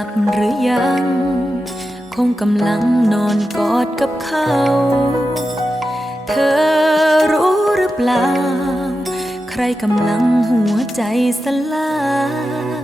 ลับหรือยัง คงกำลังนอนกอดกับเขา เธอรู้หรือเปล่า ใครกำลังหัวใจสลา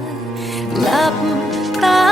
ยหลับตา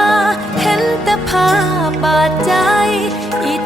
เห็นแต่ภาพบาดใจ อิด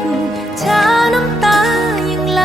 ชาน้ำตายังไหล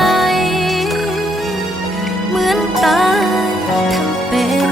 เหมือนตายทั้งเป็น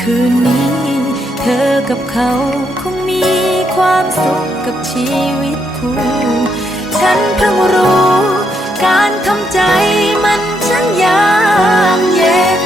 คืนนี้ เธอกับเขาคงมีความสุขกับชีวิตคู่ ฉันเพิ่งรู้ การทำใจมันช่างยากเย็น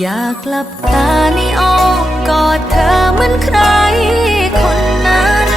อยากหลับตาในอ้อมกอดเธอเหมือนใครคนนั้น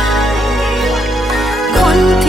คนที่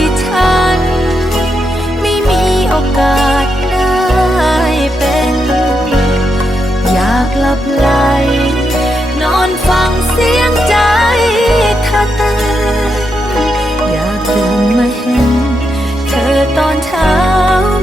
เช้า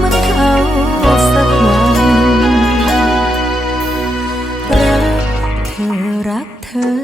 มันเขาสักวันรักเธอรักเธอ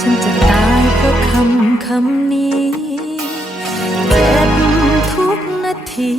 ฉันจะตายเพราะคำคำนี้เจ็บทุกนาที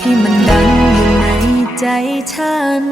ที่มันดังอยู่ในใจฉัน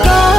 ก็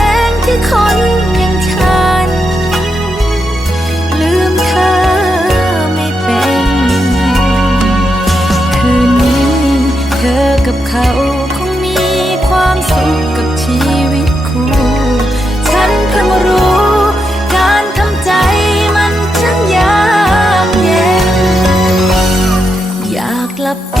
า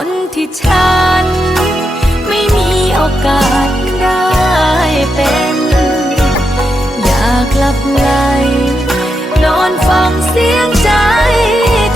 คนที่ฉัน ไม่มีโอกาสได้เป็น อยากกลับไหลนอนฟังเสียงใจ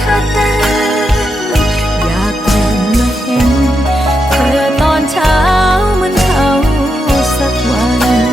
เธอเต้นอยากตื่นมาเห็น เธอตอนเช้าเหมือนเขาสักวัน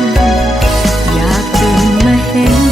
อยากตื่นมาเห็น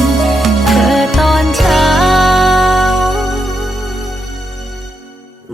เธอตอนเช้า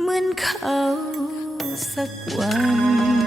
เหมือนเขา 失魂。